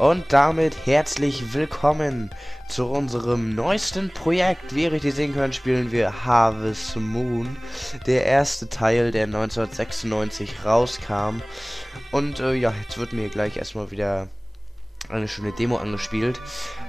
Und damit herzlich willkommen zu unserem neuesten Projekt. Wie ihr richtig sehen könnt, spielen wir Harvest Moon. Der erste Teil, der 1996 rauskam. Und äh, ja, jetzt wird mir gleich erstmal wieder eine schöne Demo angespielt.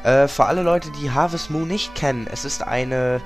Äh, für alle Leute, die Harvest Moon nicht kennen, es ist eine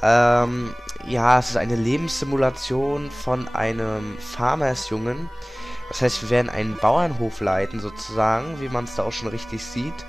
ähm, ja, es ist eine Lebenssimulation von einem Farmersjungen. Das heißt, wir werden einen Bauernhof leiten, sozusagen, wie man es da auch schon richtig sieht.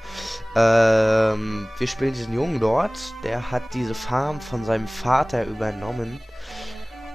Ähm, wir spielen diesen Jungen dort. Der hat diese Farm von seinem Vater übernommen.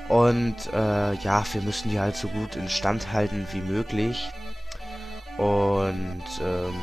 Und äh, ja, wir müssen die halt so gut instand halten wie möglich. Und ähm,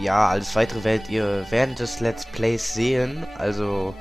ja, alles weitere werdet ihr während des Let's Plays sehen. Also,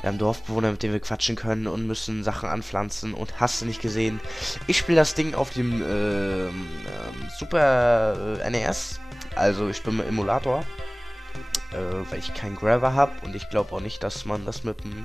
wir haben Dorfbewohner, mit denen wir quatschen können und müssen Sachen anpflanzen und hast du nicht gesehen. Ich spiele das Ding auf dem äh, äh, Super äh, NES. Also, ich bin im Emulator. Äh, weil ich keinen Grabber habe und ich glaube auch nicht, dass man das mit dem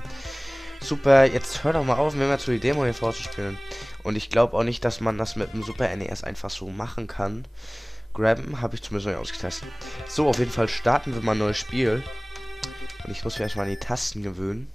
Super. Jetzt hör doch mal auf, mir mal zu die Demo hier vorzuspielen. Und ich glaube auch nicht, dass man das mit dem Super NES einfach so machen kann. Grabben habe ich zumindest noch nicht ausgetestet. So, auf jeden Fall starten wir mal ein neues Spiel. Und ich muss mir erstmal an die Tasten gewöhnen.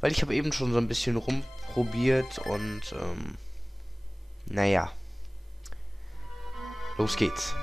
Weil ich habe eben schon so ein bisschen rumprobiert und ähm, naja. Los geht's.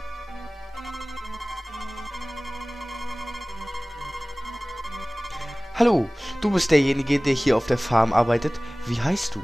Hallo, du bist derjenige, der hier auf der Farm arbeitet. Wie heißt du?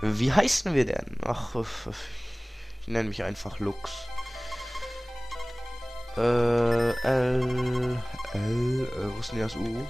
Wie heißen wir denn? Ach, ich nenne mich einfach Lux. Äh, L, L, äh, wo ist denn das U?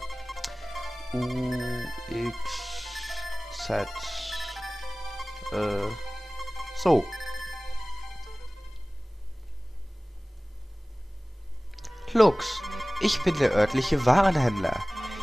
U, X, Z, äh, so. Lux, ich bin der örtliche Warenhändler.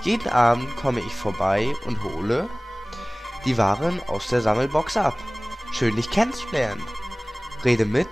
Jeden Abend komme ich vorbei und hole die Waren aus der Sammelbox ab. Schön dich kennenzulernen. Rede mit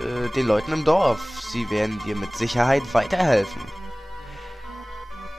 äh, den Leuten im Dorf. Sie werden dir mit Sicherheit weiterhelfen.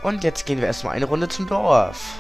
Und jetzt gehen wir erstmal eine Runde zum Dorf.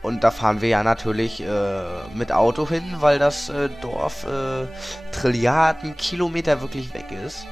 Und da fahren wir ja natürlich äh, mit Auto hin, weil das äh, Dorf äh, Trilliarden Kilometer wirklich weg ist.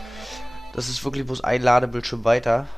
Das ist wirklich bloß ein Ladebildschirm weiter.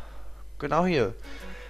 Genau hier.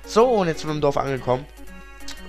So, und jetzt sind wir im Dorf angekommen.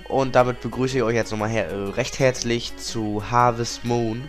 Und damit begrüße ich euch jetzt nochmal her äh, recht herzlich zu Harvest Moon.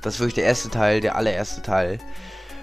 Das ist wirklich der erste Teil, der allererste Teil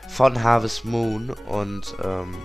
von Harvest Moon. Und ähm,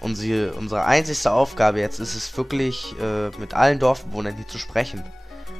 unsere, unsere einzigste Aufgabe jetzt ist es wirklich, äh, mit allen Dorfbewohnern hier zu sprechen.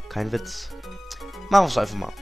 Kein Witz. Machen wir es einfach mal.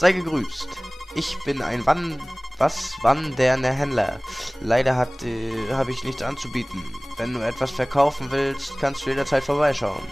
Sei gegrüßt. Ich bin ein Wann... Was? Wandernder Händler. Leider äh, habe ich nichts anzubieten. Wenn du etwas verkaufen willst, kannst du jederzeit vorbeischauen.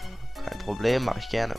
Kein Problem, mache ich gerne.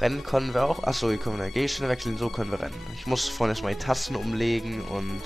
Rennen können wir auch. Achso, hier können wir Navigation wechseln. So können wir rennen. Ich muss vorhin erstmal die Tasten umlegen und...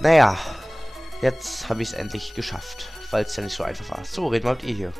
Naja. Jetzt habe ich es endlich geschafft. Weil es ja nicht so einfach war. So, reden wir mit ihr hier.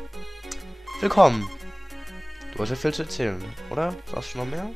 Willkommen. Du hast ja viel zu erzählen, oder? Sagst du noch mehr?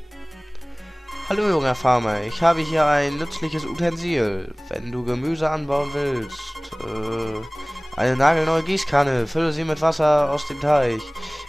Hallo, junger Farmer. Ich habe hier ein nützliches Utensil. Wenn du Gemüse anbauen willst. Äh, eine nagelneue Gießkanne. Fülle sie mit Wasser aus dem Teich.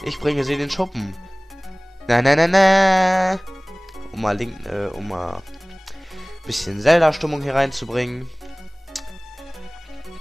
Ich bringe sie in den Schuppen. Na na na na. Um mal Link, äh, um mal bisschen Zelda-Stimmung hier reinzubringen.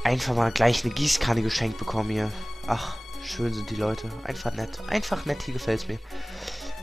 Einfach mal gleich eine Gießkanne geschenkt bekommen hier. Ach, schön sind die Leute. Einfach nett. Einfach nett, hier gefällt's mir.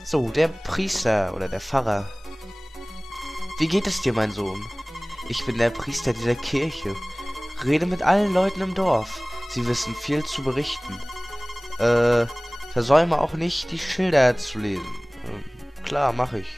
So, der Priester oder der Pfarrer. Wie geht es dir, mein Sohn? Ich bin der Priester dieser Kirche. Rede mit allen Leuten im Dorf. Sie wissen viel zu berichten. Äh, Versäume auch nicht, die Schilder zu lesen. Ähm, klar, mache ich.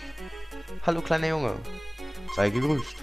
Hallo, kleiner Junge. Sei gegrüßt.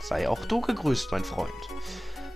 Sei auch du gegrüßt, mein Freund.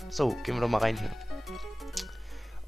So, gehen wir doch mal rein hier.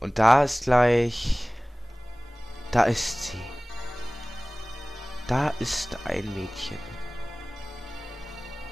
Und da ist gleich... Da ist sie. Da ist ein Mädchen.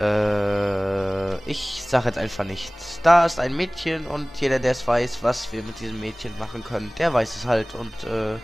Äh, ich sage jetzt einfach nichts. Da ist ein Mädchen und jeder, der es weiß, was wir mit diesem Mädchen machen können, der weiß es halt und äh,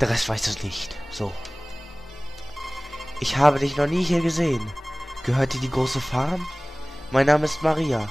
der Rest weiß es nicht. So. Ich habe dich noch nie hier gesehen. Gehört dir die große Farm? Mein Name ist Maria.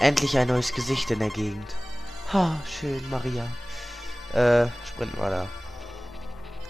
Endlich ein neues Gesicht in der Gegend. Ha, schön, Maria. Äh, sprinten wir da.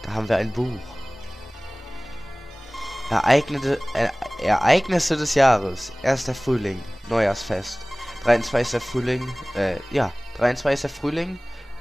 Da haben wir ein Buch. Ereignisse, äh, Ereignisse des Jahres. Erster Frühling, Neujahrsfest. 23. Frühling, äh, ja, 23. Frühling,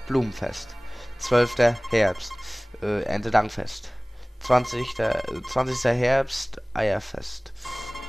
Blumenfest. 12. Herbst, äh, Erntedankfest. 20. 20. Herbst, Eierfest.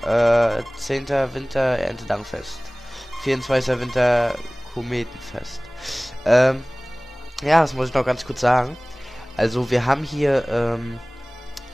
Äh, 10. Winter, Erntedankfest. 24. Winter, Kometenfest. Ähm, ja, das muss ich noch ganz kurz sagen. Also wir haben hier, ähm,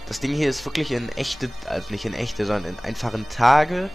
das Ding hier ist wirklich in echte, also nicht in echte, sondern in einfachen Tage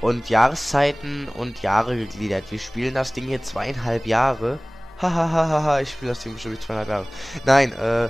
und Jahreszeiten und Jahre gegliedert. Wir spielen das Ding hier zweieinhalb Jahre. Hahaha, ich spiele das Ding bestimmt zweieinhalb Jahre. Nein, äh,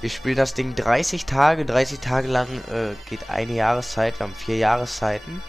wir spielen das Ding 30 Tage. 30 Tage lang äh, geht eine Jahreszeit. Wir haben vier Jahreszeiten.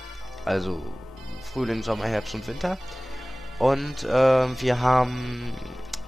Also Frühling, Sommer, Herbst und Winter. Und äh, wir haben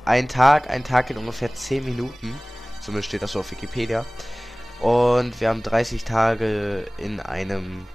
einen Tag. Ein Tag in ungefähr 10 Minuten. Zumindest steht das so auf Wikipedia. Und wir haben 30 Tage in einem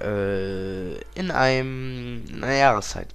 äh, in einem in einer Jahreszeit.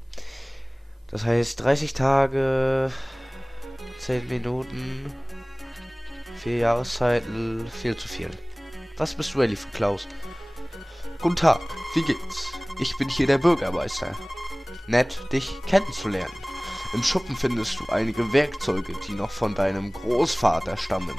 Das heißt 30 Tage, 10 Minuten, 4 Jahreszeiten, viel zu viel. Was bist du, Ellie von Klaus? Guten Tag, wie geht's? Ich bin hier der Bürgermeister. Nett, dich kennenzulernen. Im Schuppen findest du einige Werkzeuge, die noch von deinem Großvater stammen.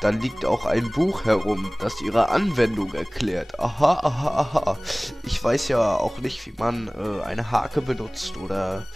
Dann liegt auch ein Buch herum, das ihre Anwendung erklärt. Aha, aha, aha. Ich weiß ja auch nicht, wie man äh, eine Hake benutzt oder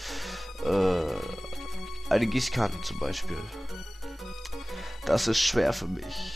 äh, eine Gießkanne zum Beispiel. Das ist schwer für mich.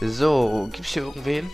So, gibt's hier irgendwen?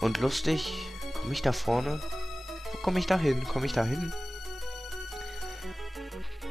Und lustig, komme ich da vorne? Wo komme ich da hin? Komme ich da hin?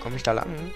Komme ich da lang?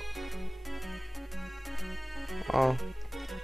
Ah,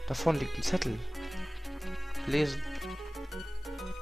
davon liegt ein Zettel. Lesen.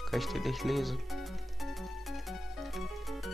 Kann ich den nicht lesen?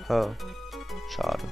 Ha, schade.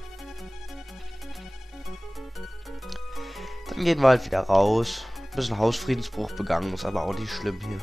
Dann gehen wir halt wieder raus. Ein bisschen Hausfriedensbruch begangen, ist aber auch nicht schlimm hier.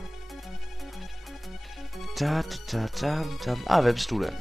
Da, da, da, da, Ah, wer bist du denn?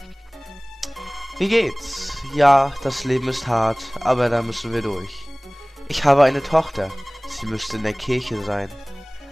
Wie geht's? Ja, das Leben ist hart, aber da müssen wir durch. Ich habe eine Tochter. Sie müsste in der Kirche sein.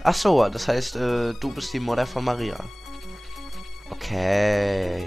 Ach so, das heißt, äh, du bist die Mutter von Maria. Okay.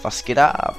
Was geht ab?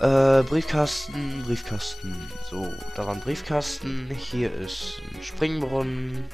Äh, Briefkasten, Briefkasten. So, da war ein Briefkasten. Hier ist ein Springbrunnen.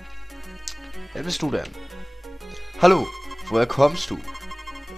Wer bist du denn? Hallo, woher kommst du?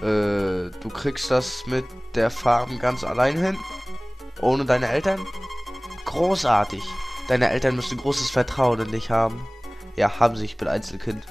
Äh, du kriegst das mit der Farben ganz allein hin? Ohne deine Eltern? Großartig. Deine Eltern müssen großes Vertrauen in dich haben. Ja, haben sie. Ich bin Einzelkind.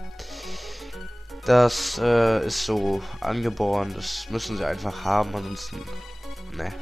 Das äh, ist so angeboren. Das müssen sie einfach haben. Ansonsten, ne.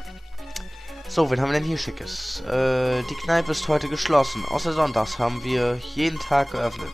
So, wen haben wir denn hier Schickes? Äh, die Kneipe ist heute geschlossen. Außer Sonntags haben wir jeden Tag geöffnet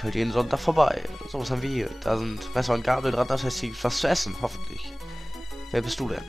ich halt jeden Sonntag vorbei. So, was haben wir hier? Da sind Messer und Gabel dran, das heißt, hier gibt's was zu essen, hoffentlich. Wer bist du denn?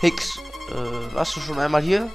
Hicks, äh, warst du schon einmal hier?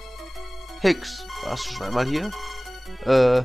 Hicks, warst du schon einmal hier? Äh,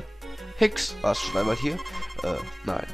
Hicks, warst du schon einmal hier? Äh, nein.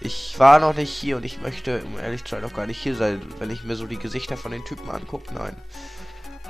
Ich war noch nicht hier und ich möchte, um ehrlich zu sein, auch gar nicht hier sein, wenn ich mir so die Gesichter von den Typen angucke. Nein.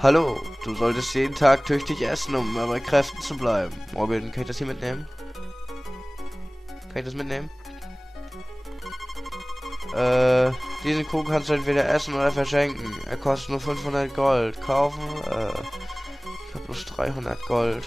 Hallo, du solltest jeden Tag tüchtig essen, um bei Kräften zu bleiben. Morgen, kann ich das hier mitnehmen? Kann ich das mitnehmen? Äh, diesen Kuchen kannst du entweder essen oder verschenken. Er kostet nur 500 Gold. Kaufen? Äh, ich habe bloß 300 Gold.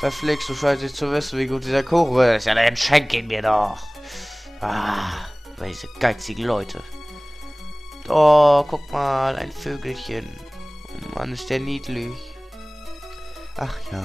Verflixt, du scheinst nicht zu wissen, wie gut dieser Kuchen ist. Ja, dann schenk ihn mir doch. Ah, diese geizigen Leute. Oh, guck mal, ein Vögelchen. Oh Mann, ist der niedlich. Ach ja.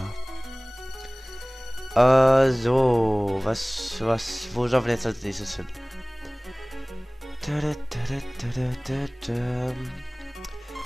Äh, so. Was, was, wo sollen wir jetzt als nächstes hin?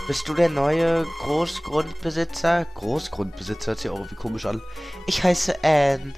Bist du der neue Großgrundbesitzer? Großgrundbesitzer hört sich auch irgendwie komisch an. Ich heiße Anne.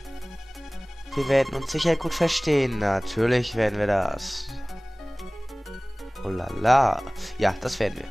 Wir werden uns sicher gut verstehen. Natürlich werden wir das. Oh la la. Ja, das werden wir.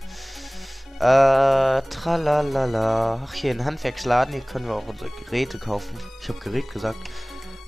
Äh, tralalala. Ach, hier ein Handwerksladen. Hier können wir auch unsere Geräte kaufen. Ich habe Gerät gesagt.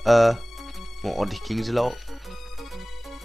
Äh, oh, ordentlich gegen sie lau.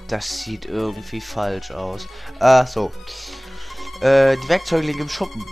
Das sieht irgendwie falsch aus. Ah, so. Äh, die Werkzeuge liegen im Schuppen.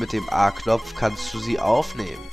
Mit dem A-Knopf kannst du sie aufnehmen.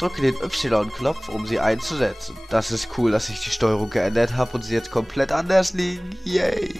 Drücke den Y-Knopf, um sie einzusetzen. Das ist cool, dass ich die Steuerung geändert habe und sie jetzt komplett anders liegen. Yay!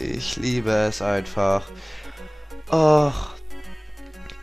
Ich liebe es einfach. Och.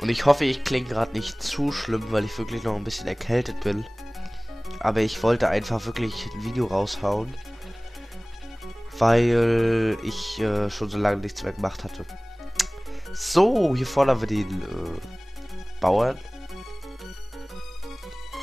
Und ich hoffe, ich klinge gerade nicht zu schlimm, weil ich wirklich noch ein bisschen erkältet bin. Aber ich wollte einfach wirklich ein Video raushauen. Weil ich äh, schon so lange nichts mehr gemacht hatte. So, hier vorne haben wir den äh, Bauern.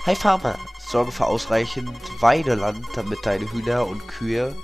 Hi Farmer, sorge für ausreichend Weideland, damit deine Hühner und Kühe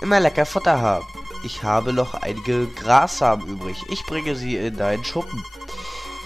immer lecker Futter haben. Ich habe noch einige Grassamen übrig. Ich bringe sie in deinen Schuppen.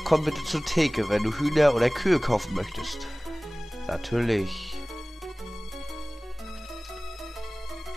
Komm bitte zur Theke, wenn du Hühner oder Kühe kaufen möchtest. Natürlich.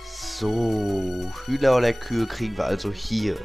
So, Hühner oder Kühe kriegen wir also hier.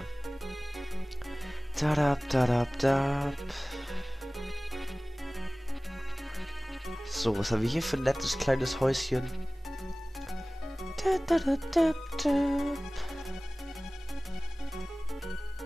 Dadab, dadab, dadab. So, was haben wir hier für ein nettes kleines Häuschen?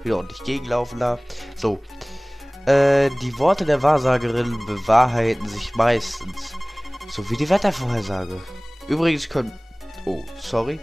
Wieder ordentlich gegenlaufen da. So. Äh, die Worte der Wahrsagerin bewahrheiten sich meistens. So wie die Wettervorhersage. Übrigens können... Oh, sorry.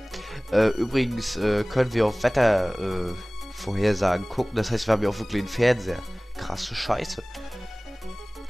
Äh, übrigens äh, können wir auf Wettervorhersagen gucken. Das heißt, wir haben ja auch wirklich einen Fernseher. Krasse Scheiße.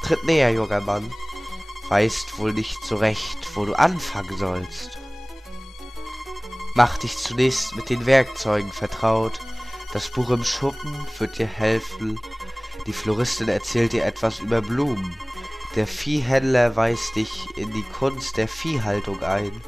Tritt näher, junger Mann weißt wohl nicht so recht, wo du anfangen sollst. Mach dich zunächst mit den Werkzeugen vertraut. Das Buch im Schuppen wird dir helfen. Die Floristin erzählt dir etwas über Blumen. Der Viehhändler weist dich in die Kunst der Viehhaltung ein.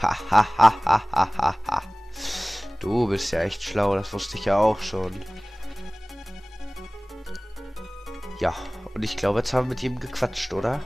Ha ha ha ha ha ha ha. Du bist ja echt schlau, das wusste ich ja auch schon. Ja, und ich glaube, jetzt haben wir mit ihm gequatscht, oder?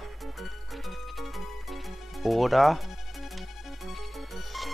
Oder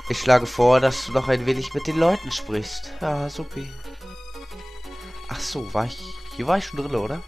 ich schlage vor, dass du noch ein wenig mit den Leuten sprichst. Ja, supi. Ach so, war ich... Hier war ich schon drin, oder?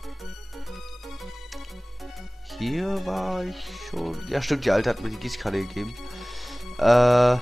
Hier war ich schon... Ja, stimmt, die Alte hat mir die Gießkanne gegeben. Äh...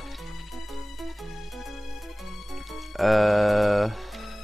Äh...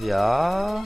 Ja...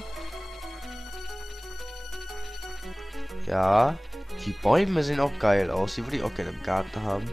Ja... Die Bäume sehen auch geil aus. Die würde ich auch gerne im Garten haben.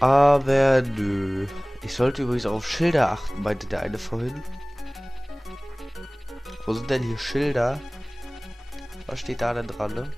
Aber nö. Ich sollte übrigens auf Schilder achten, meinte der eine vorhin. Wo sind denn hier Schilder? Was steht da denn dran, ne?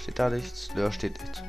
Steht da nichts? Nö, steht nichts.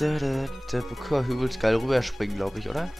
Der Bekur übelst geil rüberspringen, glaube ich, oder?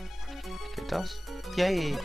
Geht das? Yay!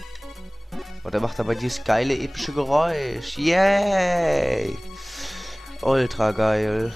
Und er macht aber dieses geile epische Geräusch. Yay! Ultra geil.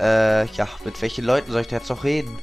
Äh, ja, mit welchen Leuten soll ich jetzt noch reden?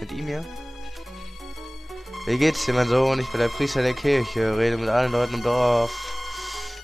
Mit ihm hier? Wie geht's dir, mein Sohn? Ich bin der Priester der Kirche. Rede mit allen Leuten im Dorf.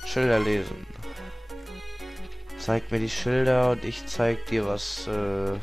Schilder lesen. Zeig mir die Schilder und ich zeig dir, was äh,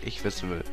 ich wissen will.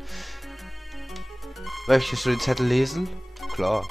Möchtest du den Zettel lesen? Klar.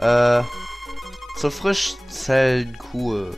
Äh, zur Frischzellenkur.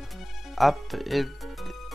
Ab in,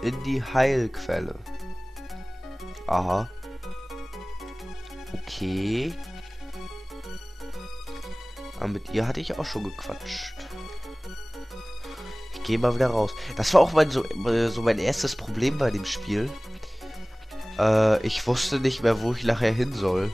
in die Heilquelle. Aha. Okay. Aber mit ihr hatte ich auch schon gequatscht. Ich gehe mal wieder raus. Das war auch mein, so, so mein erstes Problem bei dem Spiel. Äh, ich wusste nicht mehr, wo ich nachher hin soll.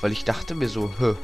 Weil ich dachte mir so, hä,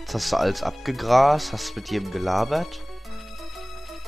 Jetzt hast du alles abgegrast, hast mit jedem gelabert.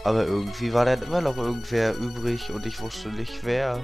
Aber irgendwie war dann immer noch irgendwer übrig und ich wusste nicht wer.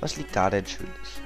Was liegt da denn Schönes?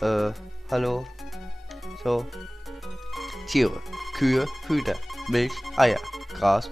Äh, hallo? So. Tiere, Kühe, Hühner, Milch, Eier, Gras,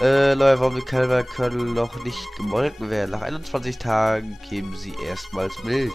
äh, Leute, Kälber können noch nicht gemolken werden. Nach 21 Tagen geben sie erstmals Milch.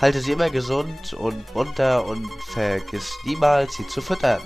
Halte sie immer gesund und munter und vergiss niemals, sie zu füttern.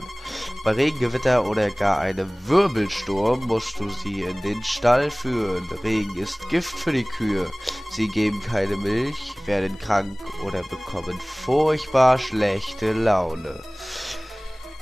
Bei Regengewitter oder gar einem Wirbelsturm musst du sie in den Stall führen. Regen ist Gift für die Kühe. Sie geben keine Milch, werden krank oder bekommen furchtbar schlechte Laune.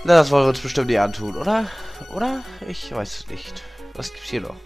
Na, das wollen wir uns bestimmt nicht antun, oder? Oder? Ich weiß es nicht. Was gibt's hier noch?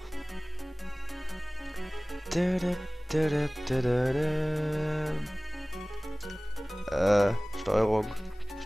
Äh, Steuerung.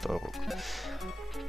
Steuerung.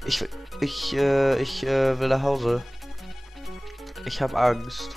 Ich will. Ich, äh, ich äh, will nach Hause. Ich habe Angst.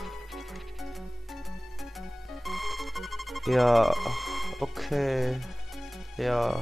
Ja, okay. Ja.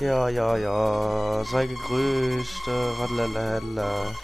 Ja, ja, ja. Sei gegrüßt. Äh, Radlalala.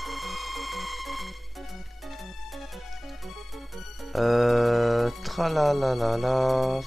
Äh, tralalala.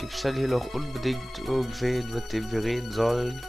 Gibt's denn hier noch unbedingt irgendwen, mit dem wir reden sollen?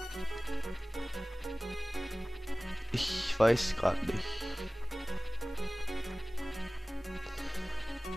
Ich weiß gerade nicht.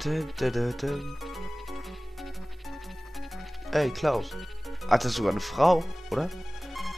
Dum, dum, dum, Ey, Klaus. Ach, das ist sogar eine Frau, oder?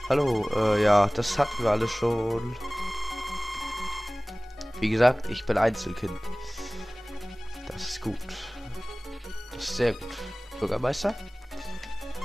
Hallo, äh, ja, das hatten wir alle schon. Wie gesagt, ich bin Einzelkind. Das ist gut. Das ist sehr gut. Bürgermeister?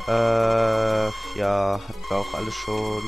Äh, ja, hatten wir auch alle schon.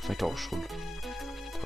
Vielleicht auch schon.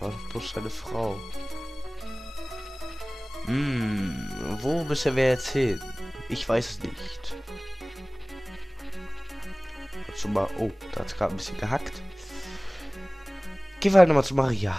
Doch bloß eine Frau. Hm, wo müssen wir jetzt hin? Ich weiß es nicht schon mal... Oh, da hat es gerade ein bisschen gehackt. Gehen wir halt nochmal zu Maria.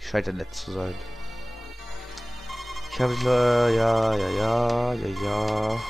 Die scheint nett zu sein. Ich habe... Äh, ja, ja, ja, ja, ja.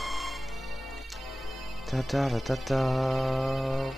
Da, da, da, da, da.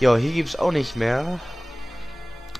Ja, hier gibt es auch nicht mehr.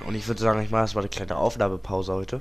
Und ich würde sagen, ich mache erstmal eine kleine Aufnahmepause heute.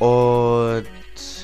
Und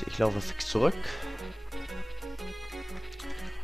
ich laufe fix zurück.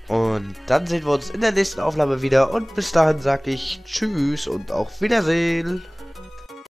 Und dann sehen wir uns in der nächsten Aufnahme wieder. Und bis dahin sage ich Tschüss und auf Wiedersehen.